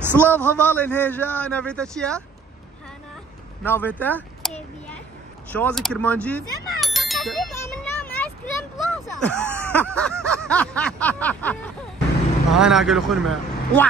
سڵاو هەواڵێن هێژە ناوێتە چییە؟ هانا ناوێتە؟ كيفية شوازی کرمانجی؟ سمع تقسم من نوم ايس كريم بلازا ها ناقل خونمە وا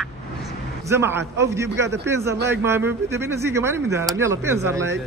زەماعات ئەو دیێ بگاتە پێنجار لایک مامە دەبێت نزیکەمانی منداران یاڵە پێنجار لایک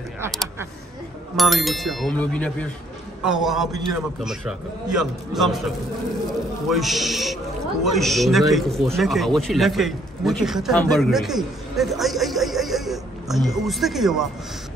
مامی بۆچیە هم لو بينا فيش وەش دۆزای نەکەی خۆش. نەکەی ئاها، وەچی لەفە؟ نەکەی نەکەی خەتەر هەمبەرگری. نەکەی نەکەی ئەی ئەی ئەی ئەی ئەی ئەی وستەکەیەوە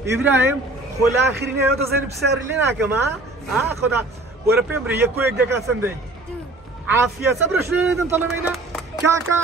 ئیبراهیم خۆ لە آخرین هەیە دەزانێت پساری لێ ناکەم ها؟ ها خۆدا وەرە پێم بری یەک کۆیەک دەکات چەندەی عافیە سەبرە شوێنێتن تەڵەمەینە کاکا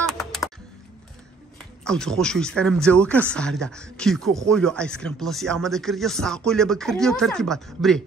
ئەو چ خۆشویستانم جەوەکە ساردا کیکۆ خۆی لە ئایسکرم پلسی ئامادە کردیە ساقۆی لە بەکردی و تەرتیبات برێ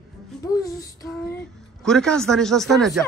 کورەکان دانێشتستانەجا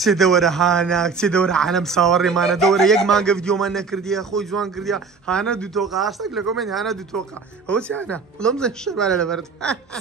چێ دەوەرە هاناک چێ دەوەرە عالم ساوەڕێمانە دەوەرە یەک مانگە ڤیددیۆمان نەکردیە خۆی جوان کردیا هانە دو تۆقە هاشتێک لە کۆمنت هانە دو تۆقە. ئەوە چیانە بڵم زە شەرمانە لەبەرت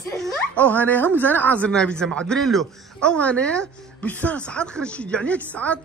ئەو هانەیە هەموو زانە ئازر نابی جەماعت برێن لۆ. ئەو هانەیە بیستان سعات خرشی یعنی یەک سعات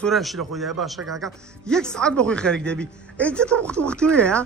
سۆرەش لە خۆی باشە کاکە. یەک سعات بەخۆی خەرێک دەبی. ئەیجە تە وقت وقتوەیە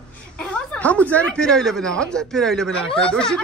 هەموو جارە پێراوی لە بنا هەم جار پێراوی لە بناکە دۆشی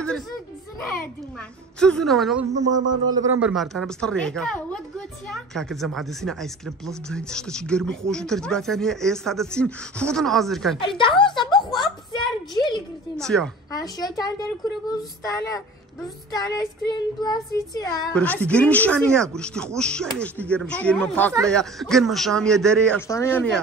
بدرێت زنادومان چ زوونەوە لە بەرامبەر مارتانە بستە ڕێگە وات قلت يا؟ کاکە جەمع دەسینە ئایسکرم پلس بزانین شتێکی گەرم و خۆش و تەرتیباتیان هەیە ئێستا دەچین خۆتن حاضرکەن الدهوسة بخو أبصر جيلي قلت ما. چیا ها شيطان در كورة بوزستانة بوزستانة ايس كريم بلاسي تيا گورشتی گەرمیشانە گورشتی خۆشیان هێشتی گەرم شێرمە پاکلەیە گەرمە شامیە دەرێ ئەشتانیان هەیە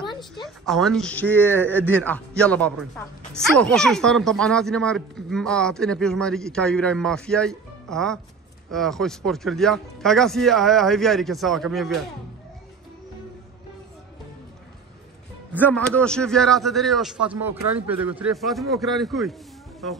ئەوانی شێ دێن ئا یاڵە با بڕۆین سڵە خۆشستانم تەماناتی نەمار هاتێنە پێشماری کاگیرای مافیای ئا خۆی سپۆرت کردیا کاگاسی هەویاری کە چاواکەم ێڤێ جەمعەوە شێڤاراتە دەرێەوەش فاتمە ئۆکرانی پێدەگوترێ فاتمە ئۆکرانی کوی؟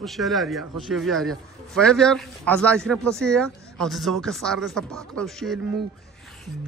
خوشێلاریە خۆشێڤارە فەیڤار ئازلایکرە پلسەیە هەوتزەوە کە سار دەستە پاک بە شێلم و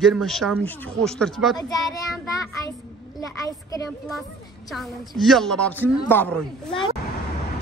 گەرمە شامیشت خۆش ترتبات لە ئایسکرم پلاس چاڵنج. یەڵە بابچین بابڕۆین.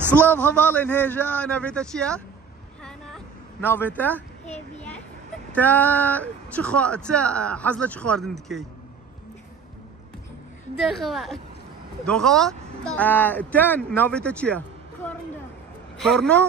سڵاو هەواڵێن هێژە نەبێتە چییە؟ نویت؟ هیویت. تا چه خو تا حزلا چه خوردند کی؟ دخوا. دخوا؟ تن نویت چیه؟ کورنو. کورنو؟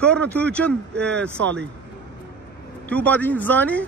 کورنو تو چند سالی؟ تو بادین زانی؟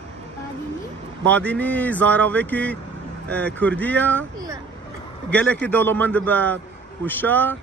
بادینی زارا و کردیا؟ گله کی دولمانت با وشا؟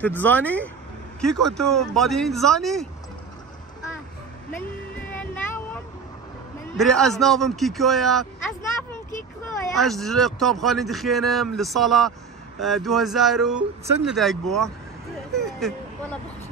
تدزانی؟ كيكو انتو بعدين زاني؟ آه من ناوم من بري ازنافم كيكويا ازنافم كيكويا اش جري قطاب خالي دخينم لصالة دو هزارو سن لدعيك بوا والله بخش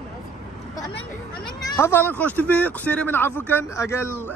من عزو خوش تفي قصيري من عفو كان أقل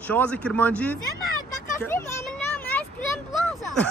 شوازي كرمانجي زمع تقسيم امن نام ايس كريم بلوزا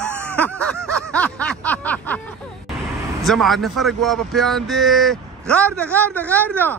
زمع عدنا وابا بياندي دێ غاردە غاردە غاردە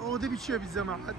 ئەو دەبی چێ بی زەماعەت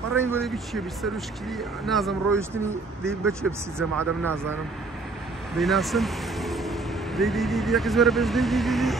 بەڕێن گۆ دەبی چێ بی سەر وشکلی نازم ڕۆیشتنی دەی بچێ بسی زەماعەدەم نازانم دەیناسم دەی دەی دەی دەی یەکەس وەرە بێش دەی دەی دەی دەی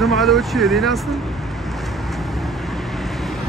زەماعەدەوە چێ دەیناسم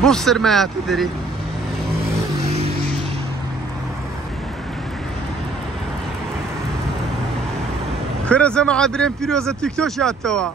بۆ سەرمایاتە دەری خێرە زەماعەت برێن پیرۆزە تیکتۆش یادتەوە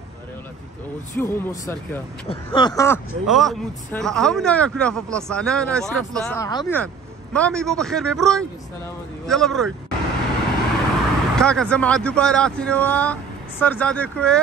هەموو ناویان کونافە پلسا ناویان ئاسرە پلسا هەمویان مامی بۆ بەخێر بێ عليكم یڵە بڕۆین کاکە زەماعەت دووبارە هاتینەوە سەر جادێ کوێ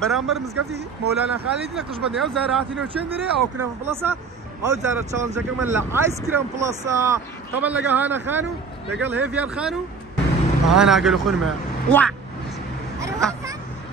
بەرامبەر مزگەفتی مۆلانا خالیدی لە قشبەندی ئەو زارە هاتینەوە چێن دەرێ ئەو کونافە پلسا ئەو جارە من لە ئایسکرم پلسا تەمەن لەگە هانە خان و لەگەڵ هێڤیان خان و هاناگەل خونمە وا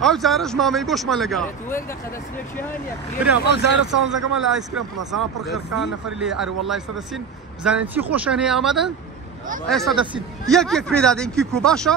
ئەو جارش مامەی بۆشمان لەگەڵ برام ئەو جارە چاڵنجەکەمان لە ئایسکرم پلسا پڕ خێرکان نەفەری لێ ئەر وڵی سەدەسین بزانین چی خۆشیان هەیە ئامادەن ئێستا دەفسین یەک یەک پێدادەین کیک و باشە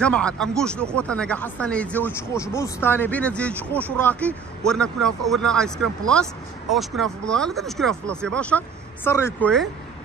جەماعات ئەم گۆشت لە خۆتە نەگە حستان لە جێوچ خۆش بۆ ستانێ بینە جێج خۆش و ڕاقی وەرنە وەرنە ئایسکرم پلاس. ئەوەش کوناف بڵال دەش کوناف پلاسێ باشە سەڕێ کۆێ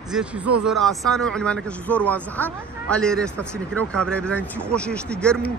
زیێکی زۆر زۆر ئاسانە و عنوانەکەش زۆر وازەها ئالێ ڕێستا چینەکرە و کابرای بزانین چی خۆش هێشتی گەرم و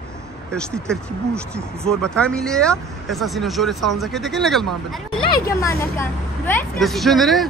هێشتی تەرتیب و شتی زۆر بەتامی لێیە ئێستا سینە ژۆری چاڵنجەکە دەکەین لەگەڵمان بن لا يا جماعة كان دەستشێنەرێ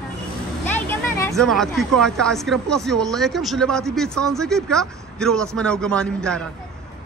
لا يا جماعة جەماعەت کیکۆ هاکە ئایسکرم پڵسی والله یەکەم شلەباتی بێت سانزەکەی بکە درە وڵاسمە ناو گەمانی مداران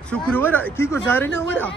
سوکروەرە کیکۆ زارێنە وەرە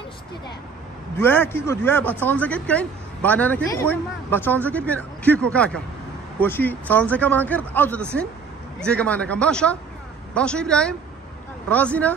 دوای کیکۆ دوای بە چانزەکەی بکەین بانانەکەی بخۆین بە چانزەکەی بکەین کیکۆ کاکە بۆچی چانزەکەمان کرد ئەو دەسین جێگەمانەکەم باشە باشە ئیبراهیم رازینە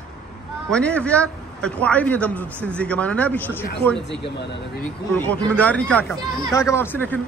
وەنێ ڤار ئەتخوا عیبنێ دەم بسن جێگەمانە نابی شەچی کۆین زي كمان أنا بيبي خۆت مندارنی کاکە کاکە بابسینەکەن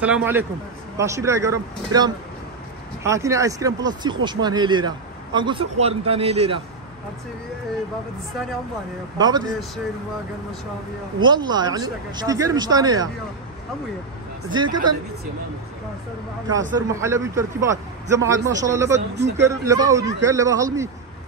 سلام علیکم باشی برای گەورم برام هاتینە ئایسکرم پڵس چی خۆشمان هەیە لێرە ئەنگۆ چ خواردنتان هەیە لێرە بابا دستاني عماني بابا- الشير ما قال مشاوية والله يعني شتي گەرم شتان هەیە أموية جێکەتەن بيتي يا ماما كاسر مع کاسەر محەلەبی و تەرتیبات جەماعات ماشەڵە لەبە دووکەر لەبا و دووکەر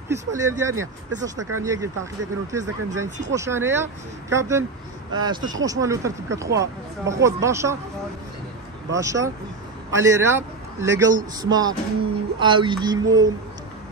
لەبە هەڵمی پیسمە لێر دیارە ئێستا شتەکان یەکێک تاقی دەکەن و تێز دەکەن خۆشیان هەیە کاپتن شتش خۆشمان لە تەرتیب کە خوا بەخۆت باشە باشە ئەلێرە لەگەڵ سماق و ئاوی لیمۆ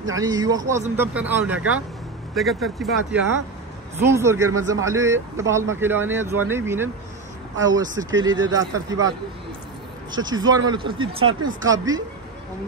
یعنی هیوەخوازم دەمتەن ئاو نەکە لەگە تەرتیباتی ها زۆر زۆر گەرمە جەمعلێ لە بە هەڵمەکەی لەوانەیە جوانەی بینن ئەوە سرکەی لێ دەدا تەرتیبات شەچی زۆرمە لە تەرتیب چار پێنج قابی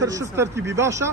ترش تەرتیبی باشە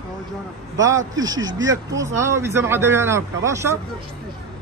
با ترشیش بیەک پۆز هاوی جەمع دەویان ناو بکە باشە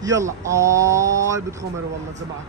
يلا. آي بتخمر والله جماعة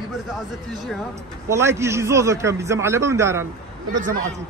يبرد عزة تيجي ها والله تيجي زوزو كم بي زمع لبا من داران. لبا جماعتي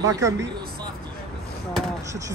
ما كم بي آه شت شي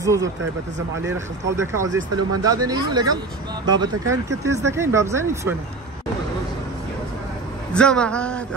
لي رخل طاو دكا عزيز استلو من دادن ايو لقل بابا تكان كتيز دكاين باب زاني تسونا جماعات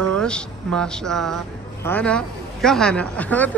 كهنا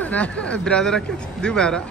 أنا برادرك. دوبارة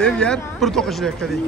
إيه يار برتوقش لك كذي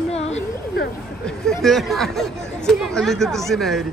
اللي تدرسينا هيري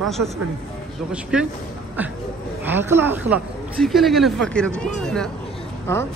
ما شاء تسمعني دوقش بكين عاقل عاقلة. تيكي لك اللي فكيرة تقصنا ها؟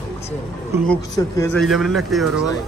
كل كتسك زي لمن انك يا والله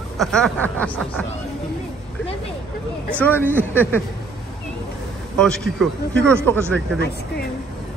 سوني. أوش كيكو؟ كيكو إيش توقش لك كذي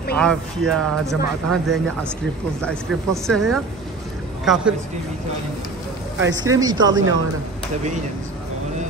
عافية جماعة هذا يعني ايس كريم بلس ايس كريم بلس هي كافر ايس كريم ايطالي نوانا تابعينك أنا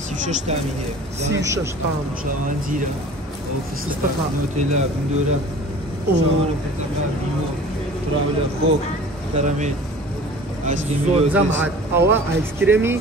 سيشش تامينه سي وشش طعم شاوان زيرا أو فستقة. فستقة نوتيلا بندورة أوه. شاوان فستقة بيمو تراولا خوك كراميل ايس كريم زور لوتس. جمعت أو ايس كريمي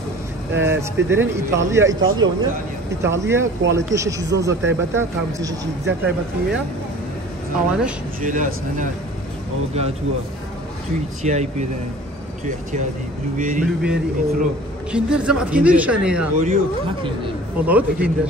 آه، سبيدرين ايطاليا ايطاليا ونيا ايطاليا كواليتي شي زور زور تايبتا تام شي شي زي تايبتيه اوانش جيلاس هناك أو قاتوا توي تياي بيدا توي احتياطي بلوبيري بلوبيري مترو أو. كيندر جمعت كيندر شانية اوريو والله وقت كيندر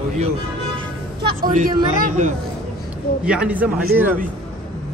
اوريو أوريو مرة فانيلا. يعني زمع مش علينا.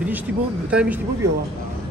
بنيشتي بوب تاي مشتي بوبي هو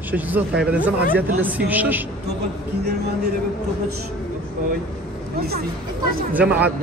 شش زور تايبتا زمع زيادة للسي وشش توبا كيندر مانديلا توباتش باي ليستي جمعت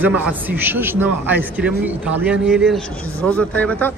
جەمە ئاسی شش نەوە ئایسکرێمی ئیتالیان هەیە لێرە زۆ زۆر تایبەتە.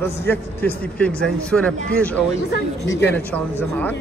بەس یەک تستی بکەین زانین چۆنە پێش ئەوەی دیگەنە چاون زەماعات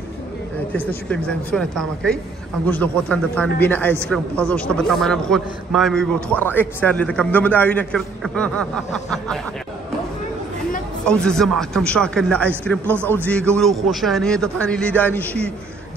تێستە چ پێمیزان چۆنە تامەکەی. ئەنگۆش دەخۆتان دەتان بینە ئایسکرم پازە شتە بە تامانە بخۆن. مامی بۆ تۆ ڕێک سار لێ دەکەم دەمە داوی نەکرد. ئەو زەماعات تەمشاکەن لە ئایسکرم پلس ئەو جێگەورە و خۆشیان هەیە دەتانی لێدانیشی.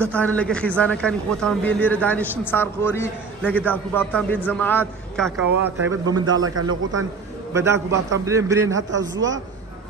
دەتانە لەگە خێزانەکانی خۆتان بێ لێرە دانیشتن چارخۆری لەگە داکو بابتان بێن زەماعات کاکاوە تایبەت بە منداڵەکان لە خۆتان بە داکو بابتان برێن برێن هەتا زووە.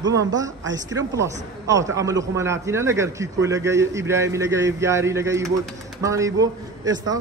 بمان بە ئایسکرم پلاس. ئەوتە ئەمە لە خۆماناتینە لەگەر کیکۆ لەگە ئیبراهیمی لەگە ئیڤگاری لەگە ئی بۆ مانی بۆ. ئێستا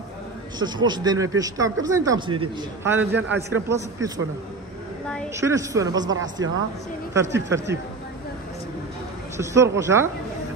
شش خۆش دێنێ پێشتام کە بزانین تام سێری هاە جیان ئایسکرم پلاس پێ چۆنە؟ شوێنە چۆنە؟ بەس بەڕاستی ها؟ تەرتیب تەرتیب سۆر خۆشە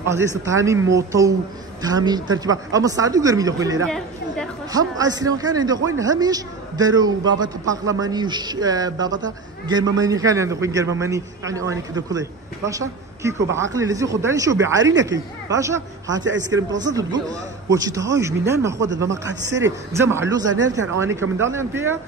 ئازێستا تانی مۆتە و تامي ترتيبات اما صعدو قرمي دخول ليرة كندر خوش. هم ايسلام كان عند خوين همش درو بابتا باقلماني وش آه، بابتا قرمماني كان عند خوين قرمماني يعني أنا كده كله باشا كيكو بعقلي الذي خداني شو بعارينك باشا هاتي ايس كريم بلس تدبو وشي تهايش منان ما خدت بما قاعد سري زمع اللوزة نالتي عن اواني كمن دالي فيها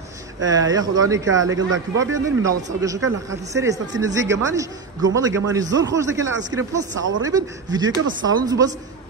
آه، ياخذ اواني كلقل كباب يندر من دالت سوق شو كان قاعد سري استطيع زي جمانيش قوم الله جماني زور خوش ذاك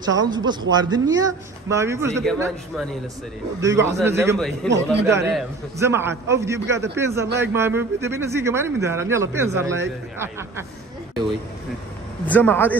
الايس كريم بلس صور ريبن فيديو كبس سالنز وبس سالنز وبس خواردنيا ما بيبوش زي كمان شو ماني للسرير دقيقة عشان زي والله جم والله من داري نايم. زمعت أو فيديو بقى بينزر لايك ما دبينا زي كمان من داري يلا بينزر لايك دوي زمعت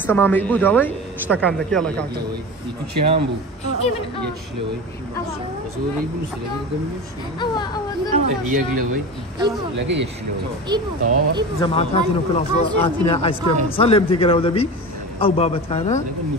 لي متي قراو دبي ئەو بابەتانە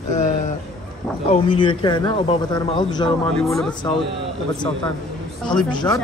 آه، ئەو مینوەکانە ئەو بابەتانە ماڵ بژار و ماڵی وە لە بەساوت لە بەساوتان هەڵی بژار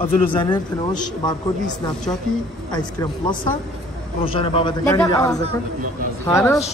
ئەزل و زانێتەوەش بارکۆدی سناپچاتی ئایسکرم پلسە ڕۆژانە بابەتەکانی لە ئەوە. عرزەکەن هانەش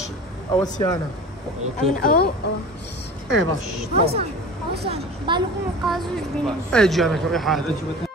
ئەوە سیانە ئەین ئەو ئێ باش قازوش بینی. ئەی گیانەکە ئێ حاتە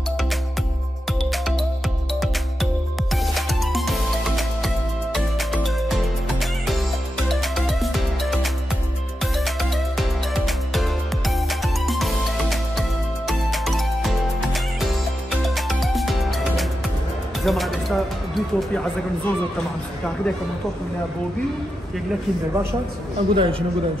تۆپی عزەکەم زۆر زۆر تەمام تاقیدێکە من تۆپم لە بۆبی یەک لە کیندەر باشە ئەنگو داێژن ئەنگو داێژ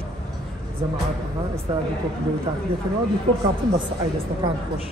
زەماعات ئێستا دوو تۆپ لەوە تاقیدەکەنەوە دوو تۆپ کاپتن بە سعی دەستەکان خۆش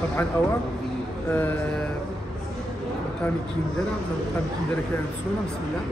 طبعا ئەوە مکامی کیندەرە مکامی کیندەرەکە سۆنا بسم الله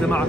جماعة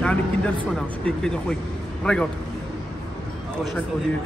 تعمل كندر سونا وش كي كده خوي رجعت وش الأوديو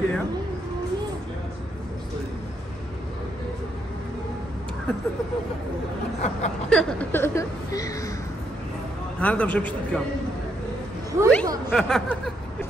هذا مش بشتي كام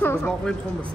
بس بخون بس.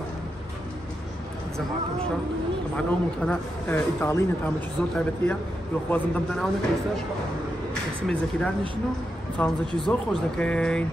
زماعة مشان طبعا أمو أنا إيطاليين تعمل شو زور تعبتيها يو خوازم دم تنا أنا كيساش اسمي زكيدان شنو صار زكي زور خوش دكين.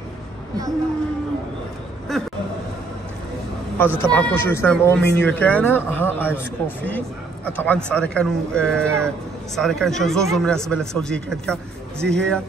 هذا طبعا خوش يسلم أو منيو كان أها ايس كوفي طبعا سعره كانوا آه سعره كان شان زوزو مناسبه للسعودية كانت كا زي هي.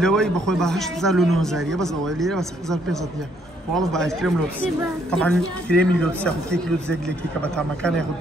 لوي بخوي بها 8000 لو 9000 بس اول ليرة بس 1500 والله بقى كريم لوتس طبعا كريمي لوتس ياخذ كيك لوتس زي كيكه بتاع مكان ياخذ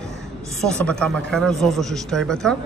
صوصة بتاع مكانه زوزو شش تايبتها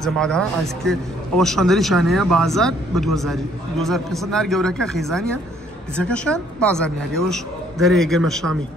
زي ما ده ايس كريم اول شاندري شانية بازار ب 2000 2500 نار جوركا خيزانية. دزكشان بازار نادي وش دري قرم الشامي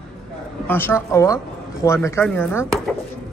باشا ئەوە خواردنەکانیانە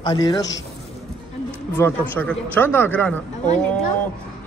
ئالێرەش زۆر تەپشەکە چەند داگرانە؟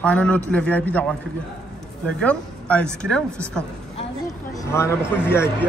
هانە نۆت لە VIP داوا کردی لەگەڵ ئایسکرێم فستە هانە بەخۆی VIP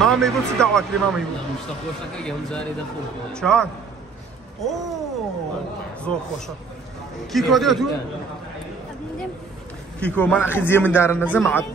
مامەی بۆ چ داوا کردی مامەی بوو؟ مشتە خۆشەکە گەمزارێ دەخۆ چان زۆر خۆشە. کیکۆ دێت و کیکۆ من ئەخی زیە مندارن نەزەمەعات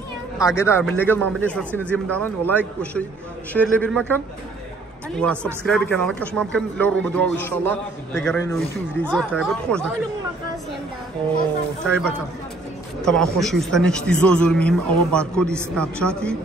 ئاگدار من لەگەڵ مامەلێ سەرسینە زیە منداڵان وڵای شێر مەکەن. و سبسکرایب کانال کشمان کن لور رو بدوا و انشالله بگرین و یوتیوب ویدیو تایبت خوش دکن تایبتا طبعا خۆشویستە نێکشتی زۆ زۆر میم ئەوە بارکۆدی سناپچاتی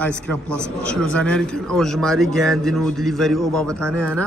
ئایسکرم پلس شلۆزانێری تن ئەو ژماری گەیاندن و دلیڤری ئەو بابەتانەیانە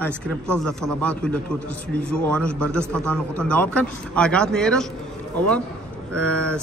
ئایسکرم پلس لە فەلەبات و لە تۆتر سولیز و ئەوانش بەردەستتان لە خۆتان داوا بکەن. ئاگات نێرەش. ئەوە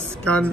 سکان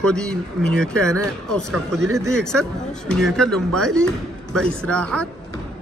کۆدی مینیۆکەیانە ئەو سکان کۆدی لێ دەیەکسەر مینیۆکە لە موبایلی بە ئیسراحات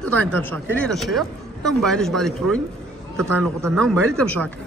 دەتان تەمشاکە لێرە شەیە لە موبایلش با ئەلکترۆین دەتان لە خۆتان ناو موبایلی تەمشاکە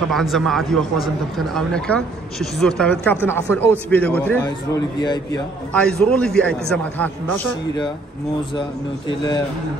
طبعا جماعتي واخوازم دمتن اونكا شش زور تابت. كابتن عفوا اوتس بيدا قدري ئایزرۆلی VIP آيز رولي في آي بي. زعمت هات باشا. شیرە مۆزە نۆتێلە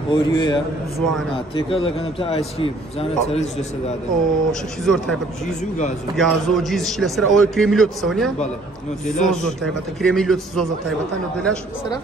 ئۆریۆیە زوانه. تێکە دەکەنە تا ئایسکریم زانە چەرز لەسەدادە أو شش زور تابت. جیز و گاز و غازو جيز شي لسرا أو كريميلوت سونيا بەڵێ زور زور تايبت كريميلوت زور تايبت أنا بلاش لسرا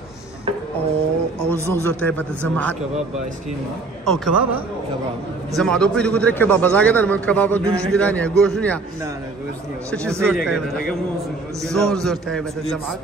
أو أو زور زور تايبت زعمت کەباب بە ئایسکریمە أو كبابا کەباب زعما دو بيدو كبابا زاغدر من كبابا دونش دانيا غوشنيا نانە گۆشت نییە شتي زۆر تایبەتە. لەگە مۆز و زور زور تايبت زعمت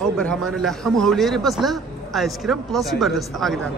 أو برهمان لا حمو هوليري بس لا ايس كريم بلس بردست. أقدر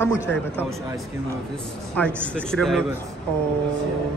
حمو تايبت ئەوش ئایسکریم دەست آیس کرێم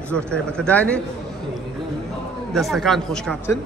زۆر تایبەتە دانێ دەستەکان خۆش کاپتن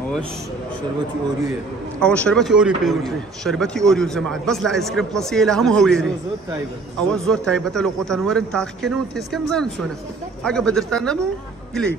ئەوەش شربەتی ئۆریۆیە ئەوە شربەتی ئۆریو پێوتری شربەتی ئۆریو زەماعات بەس لە ئایسکرم پلسیە لە هەموو هەولێری زۆر تایبەت ئەوە زۆر تایبەتە لە خۆتان وەرن تاقیکەنەوە تێسکەم زانن چۆنە ئەگە بەدرتان نەبوو گلی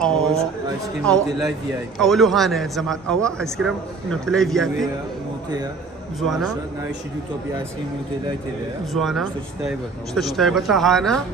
أو ايس كريم أو نوتيلا في اي أو لو هانا زعما أو آيس كريم نوتيلا في بي نوتيلا زوانا؟ نعيش دو كريم نوتيلا تيلا زوانا؟ تايبة شتش تايبتها هانا؟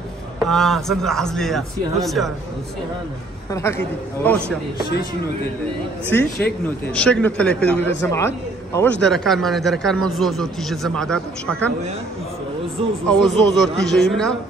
آه زمزم حزلية. نسي نسي هانا هانا نسي هانا أنا حقيقي أوسيا شيشي نوتيلا سي؟ شيك نوتيلا شيك نوتيلا بيدو زمعات أوش دركان معنا دركان من زور زور تيجي زمعات مش هكذا زوز أو زور زور تيجي يمنا؟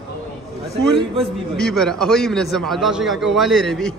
فول بس بيبر بيبرة. أهو يمنا الزمعات باش كاكا والي ربي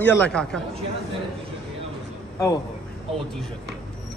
يلا كاكا.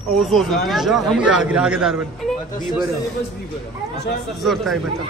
او زوز دیجا هم یاگری هاگه دارون بیبر زور تای بتا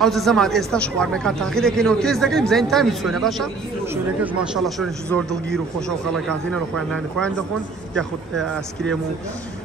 او زمان استاش خوار مکان تاخیر کین او تیز زین تایمی شونه باشه شونه کش ماشاءالله شونه زور دلگیر و خوش و خلق هاتینه رو خواین نه خویان دخون. یا خود اسکریم و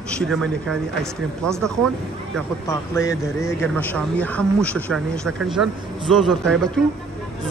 شیرمەنەکانی کریم پلاس دخون. یا خود تاقلەیە دەرەیە گرم شامی هەموو شتەشانەیەش دەکەنیشان زۆر زۆر تایبەت و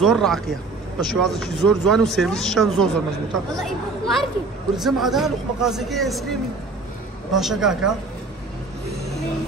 زۆر زور بە شوازێکی زور جوان والله سرویسشان زۆر زۆر مەزبوتە برزم عدا مەقازەکەی ئایسکریمی کاکە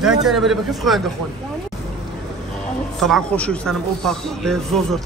دایتیانە بەرە بە کەس خۆیان دەخۆن طبعا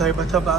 تایبەتە بە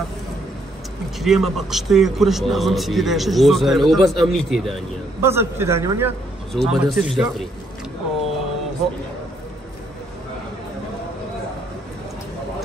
کرێمە بە قشتەیە کورش نازم چی تێدایش غوزان هو بس امنيتي دانيا بەزە تێدانیوەنیە زو بدستش دفري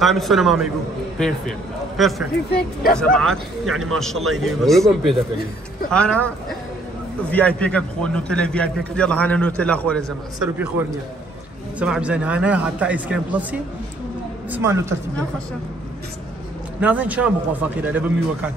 تامی سۆنە مامەی بوو بيرفكت بيرفكت بيرفكت يعني ما شاء الله يديه بس. هانا في اي بي كان خو نوتيلا في اي بي كان يلا هانا نوتيلا خو زعما سرو بي خورنيا زعما بزين هانا حتى ايس كريم بلسي اسمع له ترتيب. ناظرين شام بقوا فقيرة لا بمي وكان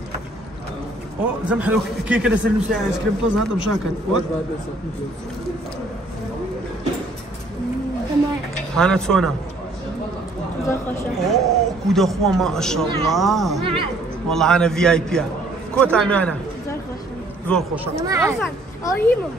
أو زعما حلو كيكه اللي سلم سي ايس كريم بلس هذا مشاكل كمان هانا تسونا زي خشب أوه كود أخوة ما شاء الله. والله أنا في اي بي كوت عمي أنا زي خشب زور جماعة. يمو.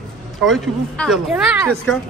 اوي تشوفوا آه، يلا. جماعة. كيسكا؟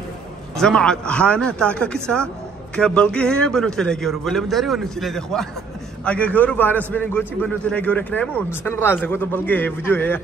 زعما هانا تاكا كسا كبلغي هي بنوتيلا جورو. ولا مداري ونوتيلا دخوا اگه جورو بارس بين قوتي بنوتيلا جورو كنايمو. بسن رازك قوت بلغي هي فيديو هي.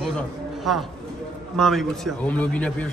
ها. مامي يا هم لو بينا بيش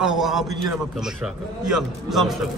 آه آه بدينا ما شاكا يلا زمستر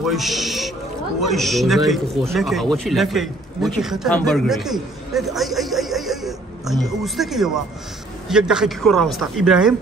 وش وش نكي. نكي آه،؟ نكي نكي خطر. نكي نكي. أي اي اي اي اي اي وستكي يوا يك دقيقة كورة وسطا إبراهيم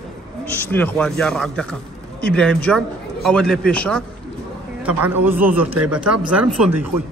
شنو اخوان يا رعب دقة إبراهيم جان اود لي بيشا طبعا اول زور زور تايبتا بزانم صون دي خوي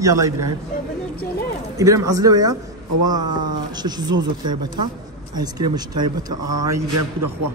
يلا إبراهيم إبراهيم عزلوا يا أو شش زور زور تايبتا ايس كريم مش تايبتا آه إبراهيم كده اخوان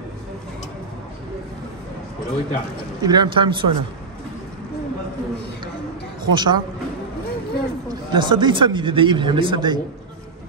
ولو تحت ئیبراهیم تامی سۆنە خۆشە لە سەدەی چەندی دەدەی ئیبراهیم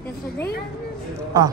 لە سەدەی يفضل ئا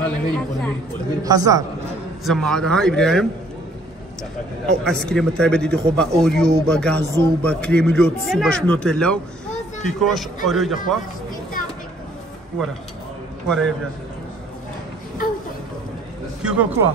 هلا هيري كول هيري كول هيري هەزار زەماعادەها ئیبراهیم ئەو ئەسکرێمە تایبەتی دەخۆ بە ئۆریۆ بە گازۆ بە کرێمی لۆتس و بە شنۆتێلا و پیکۆش ئۆریۆی دەخوا وەرە وەرە ئێبران پیکۆ کووە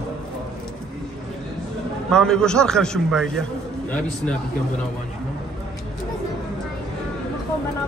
مامی گۆش هەر خەرشی موبایلیە نبي سنابي كم بناوانجي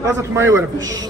لازم معي ورا بش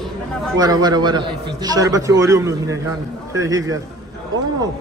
ورا ورا ورا شربتي اوريو من هنا يعني هي هي فيها اوه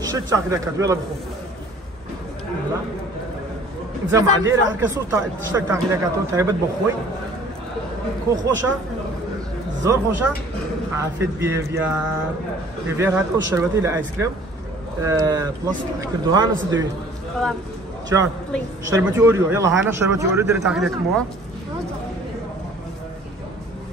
شت ساك ذاك يلا بخو زعما تشتاق تاعي ذاك تو تعبت بخوي كو خوشة زور خوشة عافيت بيفيار بيفيار هات اول شربتي لايس كريم بلس كردوها أنا سدوي جان شربتي اوريو يلا هانا شربتي اوريو دري تاخذ لك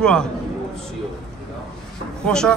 کووە خۆشە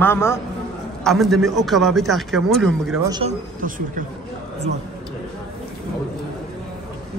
ماما ئەمن دەمێ ئەو کەبابی تاکەمەوە لێم بگرە باشە تەسوورکە زۆر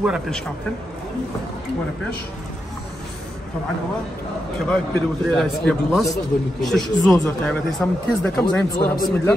وەرە پێش کاپتن وەرە پێش طبعا ئەوە کەبابی پێدەوترێ ئایسکرێم بڵاس شش زۆر تایبەت ئێستا من تێز دەکەم زایم چۆنە بسم الله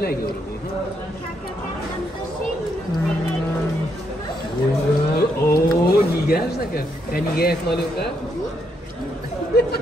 اوه نيجاش ذاك كان نيجاك مالوكا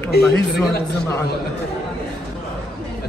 والله هیچ زۆر زەماعات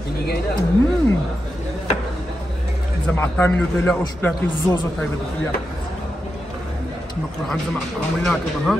في نيجاي ده زەماعات تامین و تێلا ئەو شکلاتی زۆر زۆر تایبەت دەکریا نقرأ عن زەماعات عملناك بها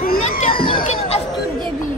كلك ممكن أستر دبي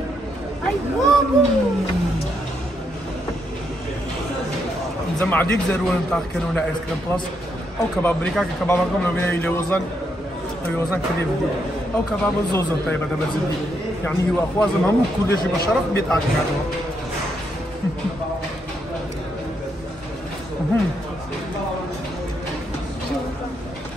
أي بابا زعما عاد يقدروا نتاع كانوا لا آيس كريم بلس؟ ئەو کەباب بریکاکە کەبابەکەم لە بێنەوەی لە وەزان ئەوی وەزان کردێ بدی ئەو کەبابە زۆ زۆر تایبەتە بەرزدی یعنی هیواخوازم هەموو کوردێکی بە شەرف بێت ئاکاتەوە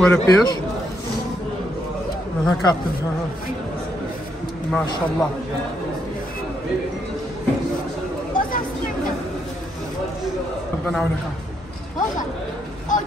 وەرە پێش ها کاپتن ها ها.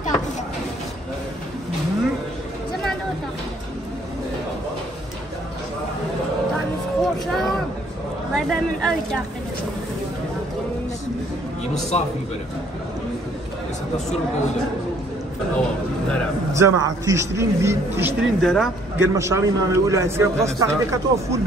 تاخذ زمان تاخذ من تاخذ الصافي الجودة أو درع جماعة تشترين بي تشترين درا قال ما شامي ما يقول لها يسكر بس تحت كاتو فول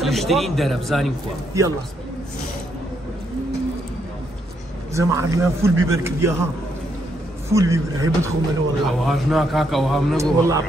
تشترين درع بزاني كوا يلا جماعة لا فول بيبر كبيا ها فول بيبر هي بدخل من والله. أو هاجناك هكا وهام نقول والله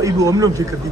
إيبو أملم في كدي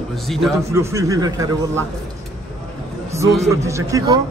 وبزيد قلت فلو فول بيبر كده والله. زور زور تيجا كيكو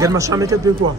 قال ما شامي كده كوا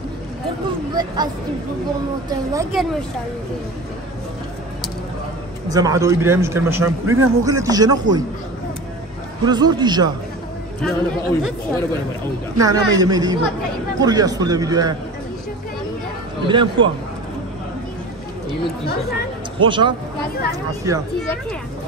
جماعة دو إبراهيم قال ما شام كل إبراهيم هو قال تيجا نخوي كل زور تيجا لا أنا بقول ولا بقول من عودة لا لا ميدي ميدي إيبو قرية أصول الفيديو يمن تيجا خوشة عافية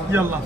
يلا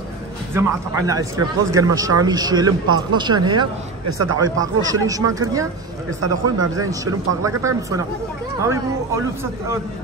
جماعة طبعا لا ايس كريم بلس قال ما الشامي شيلم باقلا شان هي استاد عوي باقلا شيلم شمان كرديا استاد خوي ما بزين شيلم باقلا كتايم تسونا هاوي بو اولو بسات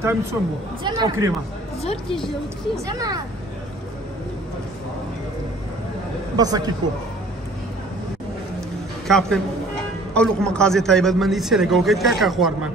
تايم تسون بو أو كريمة زرت زرت زمان بس كيكو كابتن اولو مقازي تايبد من دي سيري قوكيت كاكا خوار من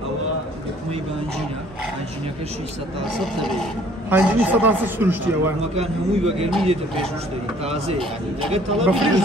حکومەی بانجینە بانجینەکەشی سە تا سە دەبێت هنجيني صدان سرشتي اوان هەمووەکان هەمووی بە گەرمی دێتە پێش مشتری یعنی لەگە پێش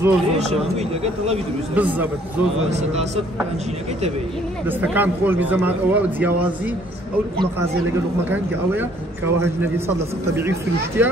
زور هەمووی لەگە تەڵەبی دروست بالضبط زور زور سە تا سە بانجینەکەی دەبێت دەستەکان خۆش زەمان ئەوە جیاوازی ئەو مەقازێ لەگە لوقمەکان کە ئەوەیە کەەوە هەج نەبی سەد لە سەد تەبیعی سروشتیە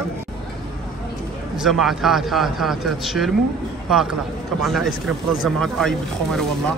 جەماعت هات هات هات تشێرم و پاقلا طبعا لا ئیسکرم پڕ زەمات ئای بتخۆمەرە والله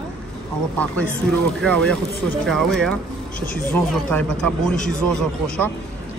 ئەوە پاقلەی سوورەوە کراوە یاخود سۆش کراوەیە شەکی زۆر زۆر تایبەتە بۆنیشی زۆر زۆر خۆشە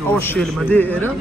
ئەوە شێلمە دێ ئێرە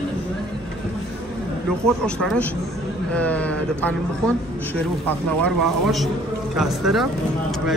لە خۆت ئەو شتانش دەتوانن بخۆن شێرم و پاقلاوار و ئەوەش کاستەرە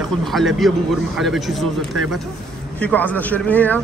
یاخود محلبیە بوو بر محلبێکی زۆر زۆر تایبەتە فیکو عزل لە شێرمی هەیە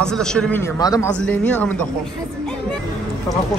عزل لە شێرمی نییە مادەم عزل لێ نییە ئەمن دەخۆم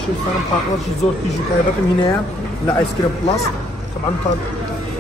يستلم باقلات زور تيجي تايبتهم هنا لا ايس كريم بلس طبعا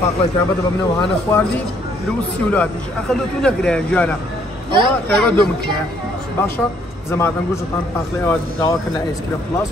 باقلة تايبت بمنا وهانا خوالي لوسي ولاديش اخذتو نقرا جانا هو تايبت دوم كيا باشا زمان نقول طبعا باقلة أو دوا كنا ايس كريم بلس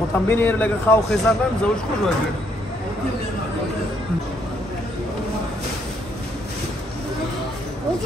خطان بين ير لقى خاو خيزان زوج خوش وزير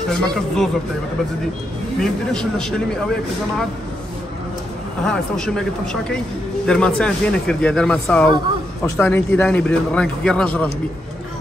المكان زوزر تايبت بس دي ميمتنش الا الشلمي اويك زمان ها ئێستا شم لەگە تەمشاکەی. دەرمانسیان پێ نەکردیە دەرمان سا و ئەوشتانەی تێدانی برێن ڕەنگگە ڕژ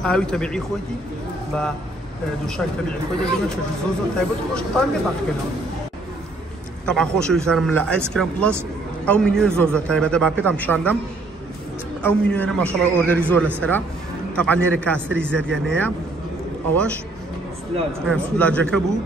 ڕژ بی ئاوی تەبیعی خۆیتی بە دووشای تەبیعی خۆی دەگەن زۆ زۆر تایبەت خۆشتان بێتاکەنەوە طبعا خۆشەویستانم لە ئایسکرم پلس ئەو مینیۆ زۆر زۆر تایبەتە با پێتان پیشاندەم ئەو مینیۆنە ماشەڵ ئۆردەری زۆر لەسرە طبعا لێرە کاسەری زەریانەیە ئەوەش سلاجەکە بوو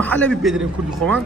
محلەبی پێدرێن کوردی خۆمان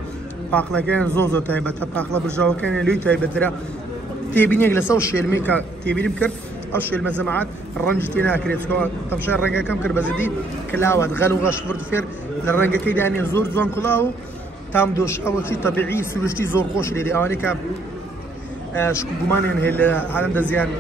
پاقلەکەیان زۆ زۆر تایبەتە پاقلە بژاوەکەیان لێی تایبەترە تێبینێک لەسە شێلمی کە تێبیرم کرد ئەو شێلمە زەماعات ڕەنج تێ ناکرێتەوە تەمشای ڕەنگەکەم کرد بەزدی کلاوات غەل و غەش فرد فێر لە ڕەنگەکەی دانێ زۆر جوان کوڵاو و تام دۆش ئەوەی تەبیعی سروشتی زۆر خۆش لێری ئەوانەی کە گومانیان هەیە لە هەرم دەزیان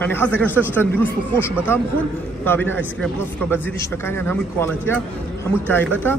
ینی حەز دەکەن شتە تەندروست و خۆش بەتام بخۆن بابینە ئایسکرێن پلس کە بەزیری شتەکانیان هەمووی کوواڵەتە هەمووی تایبەتە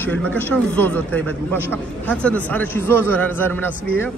شێلمەکەشان زۆر زۆر تایبەت بوو باشە هەرچەندە سعرێکی زۆر زۆر هەرزار مناسبیەیە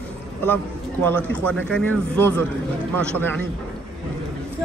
بەڵام کوواڵەتی خواردنەکانیان زۆر زۆر ماشەڵ یعنی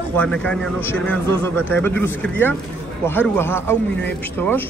خواردنەکانیان لەو شێرمیان زۆر زۆر بە تایبەت دروست کردیە و هەروەها ئەو مینوێ پشتەوەش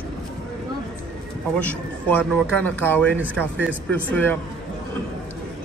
ئەوەش خواردنەوەکانە قاوەیە نیسکافێ ئسپرسۆیە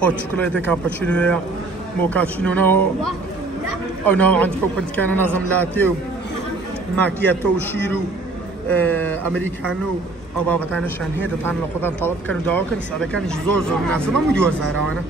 هۆ چکلێتە کاپەچینوەیە مۆکاچینۆنەوە ئەو ناو ئەنتیکۆپنتیکانە نازەم لاتێ و ماکیەتە و شیر و ئەمریکان و ئەو بابەتانەشان هەیە دەتان لە خۆدان تاڵب بکەن و داواکەن سعرەکانیش زۆر زۆر مناسب هەموو دووەزارەوانە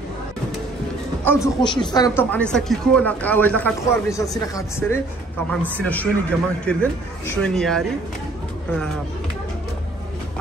زۆر خۆشویستانم تەمانی سەکیکۆ لە قاوەی لە قات خوار بێسە سینە خاتی سەرێ تامان سینە شوێنی گەمانکردن شوێنی یاری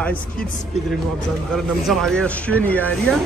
آيس كيدز بيدرين وابزان درنا مزمع ديال الشوني ياريا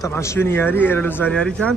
طبعا شوني ياري إيرا لوزان ياري كان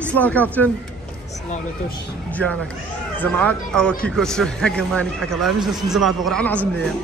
سلام كابتن. سلام توش جانك. زمعات أو كيكو شو ماني حكى الله مش اسم زمعات بقرا أنا عزم ليه.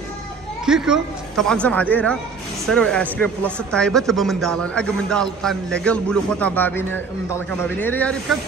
كيكو؟ طبعا زمعات ايرا سلوي آيس كريم بلس تايبت بمن دالان أقل من دال طن لقلب ولو خوتا بابين من دال كان بابين ايرا ياري بكن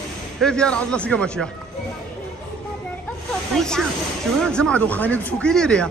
هي فيار عضله سقمشيا وشا شو زمعات وخاني شو كيدير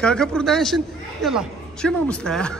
كاكا برودانشن يلا. شو ما مستاهل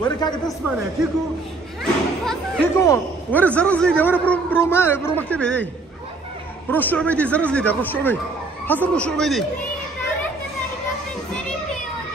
ورا كاكا تسمعنا كيكو. كيكو. ورا زرزي ورا برو برو ما برو مكتبي دي. برو الشعبيدي زرزي ده برو الشعبيدي حسب برو الشعبيدي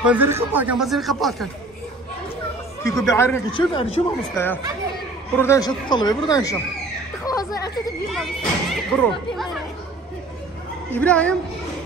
منزلي خباك كان منزلي خباك. كيكو بيعارنك شوف يعني شو ما مستاهل برو دانشا تطلبي برو دانشا برو. إبراهيم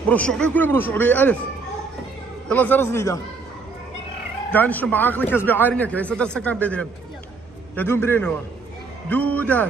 برو الشعبي كله برو شعبي. ألف. يلا زرز لي ده داني شو معاك؟ لي كسبي عارنك ليس درسك كان بيدرب يدون برينو. دو دار.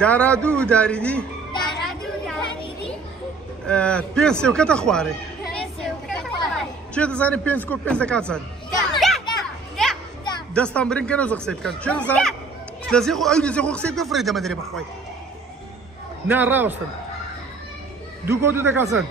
دارا دو داري دي. آه بينسي وكتا خواري چه دزانی پێنج کۆ پێنج دەکاتن دەستان برین کە نەزە قسەی بکەن چه دەزان لەزی خۆ ئەو لەزی خۆ قسەی بفرێ دەمەدرێ بەخوای نا ڕاوستن دوو کۆ دوو دەکاتن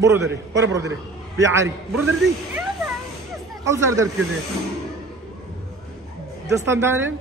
بڕۆ دەرێ وەرە بڕۆ دەرێ بیعاری بڕۆ دەردی ئەو زار دەردکردێ دەستان دانێن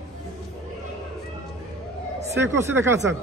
سێ کۆ سێ دەکاتن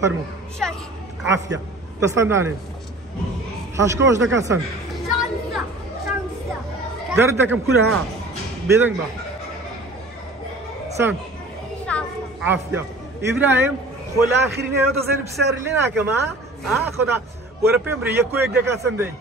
فەرمو عافیە دەستان دانێن هەشکۆش دەکاتن دەرد دەکەم کورە ها بێدەنگ بە چەند عافیە ئیبراهیم خۆ لە ئاخری نێ دەزێن پساری لێ ناکەم ها؟ ها خۆدا وەرە پێم برێ یەک کۆیەک دەکات چەندەی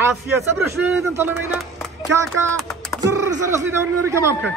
عافیە سەبرە شوێنێتن تەڵەمەینە کاکا زر زەرەسی دەورنەوەری کەمام بکەن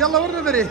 يلا ورنا بري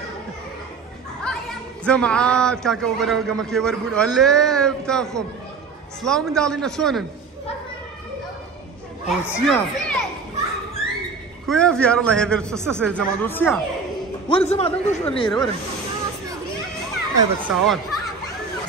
زمعات كاكا وبرا وقمك يوربون هلي بتاخم سلاو من دالينا شونن أو سيا كويا في الله هذا تفسس الجماعة دول سيا وين زمعة دندوش ورنيرة وين إيه بتساوان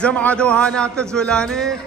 زمعة دو هانا تزولاني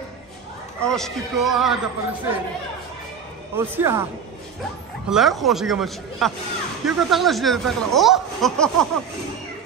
اوش كيكو هذا فرنسي أو سيا والله خوش قمش كيف تغلش ليه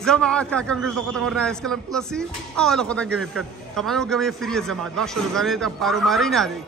تغلى اوه زمعات كان قصدو خدان ورنا اس كلام بلسي آه لا خدان قمي بكن طبعا هو قمي فريه زمعات ما شاء الله زانيت بارو مارين هذه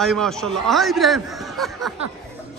اي ما شاء الله آه إبراهيم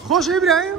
خوش إبراهيم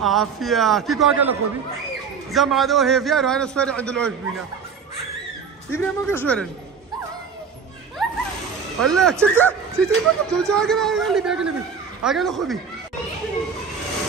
عافيه كيف قال خذي زمعات هو هي فيار وهنا سوري عند العوش بينا إبراهيم ما قشورن هلا شفت شفت ما قلت له قال لي قال لي قال خذي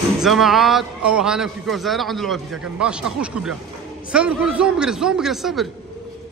زمعات أو هانا في كوزارة عند العوفية كان باش أخوش كبرى صبر كل زوم بقرا زوم بقرا صبر.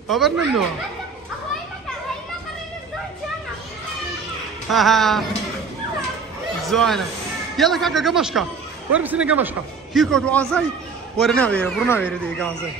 خبرنا منه. ها ها. زوانا يلا كاكا قمشكا. وين بسنا قمشكا. كيكو وعزاي ورنا غير برنا غير دي قازاي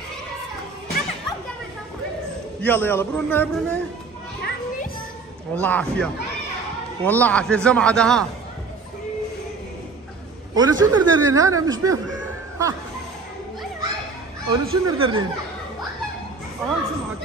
يلا يلا برونا برونا والله عافية. والله عافية زمعة ده ها. ولا شو دردرين أنا مش بيف ولا شو دردرين آه سمعك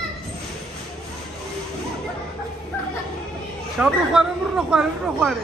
شاب خواري مر خواري مر خواري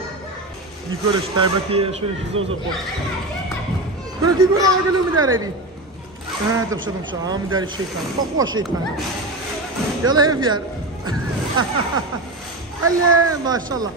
يقولش تايبتي شو شو زوز بو كل كي يقول قال له مداري لي ها تمشي تمشي آه مداري الشيطان فقوى شيطان يلا يا فيان هيا ما شاء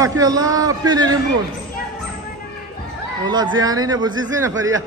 كاك يلا بيلي الامرون والله زيانين ابو زي زينه فريا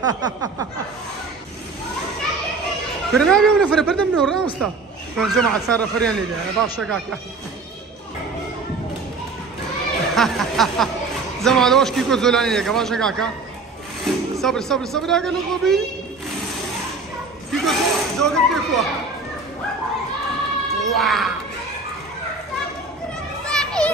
برنامج ولا فريا برنامج من ورا مستا كان جماعة صار فريان لي أنا باشا كاكا زمع دوش كيكو زولاني لك باشا كاكا صبر صبر صبر يا قلو غبي كيكو زوجة كيكو واو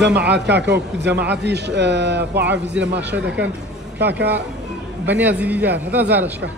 زمعات كاكا زمعاتيش خو عافزي لما شهد كان كاكا بني زيدان هذا زارشكا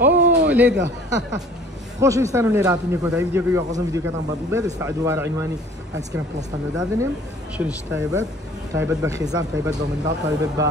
أوه ليدا. خۆشەویستانم لێراتنی کۆتایی ویددیوکە یاخۆزم ویددیوکەتان بەدڵ بێت ئێستا دووارە عینوانی ئایسکرم پۆستان لەدادنێم شوێنش تایبەت تایبەت بە خێزان تایبەت بە منداڵ تایبەت بە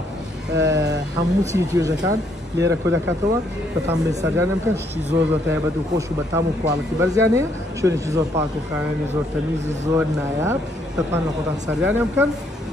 هەموو چی توێژەکان لێرە کۆ دەکاتەوە؟ بەتان بێ سەرجانم بکەن شتی زۆر زۆر تایبەت و خۆش و بەتام و کوواڵەتی بەرزیانەیە. شوێنێکی زۆر پاک و خانانی زۆر تەمیزی زۆر نایاب. دەتوان لە خۆتان سەرجانیان بکەن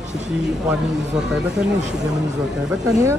شتی خوانی زۆر تایبەتەن هەیە شتی منی زۆر تایبەتەن هەیە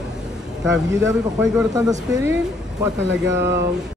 تا ویدیو دابێ بەخوای گەورەتان دەسپێرین خواتان لەگەڵ.